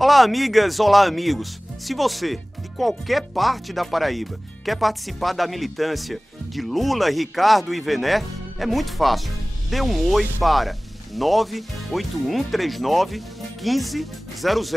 Olá, amigas, olá, amigos. Se você, de qualquer parte da Paraíba, quer participar da militância de Lula, Ricardo e Vené, é muito fácil. Dê um oi para 98139 1500.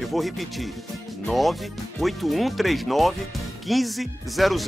Eu vou repetir: 98139 1500.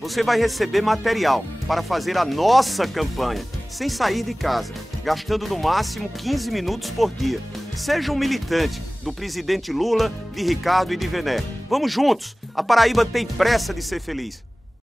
Você vai receber material para fazer a nossa campanha, sem sair de casa, gastando no máximo 15 minutos por dia. Seja um militante do presidente Lula, de Ricardo e de Vené. Vamos juntos! A Paraíba tem pressa de ser feliz.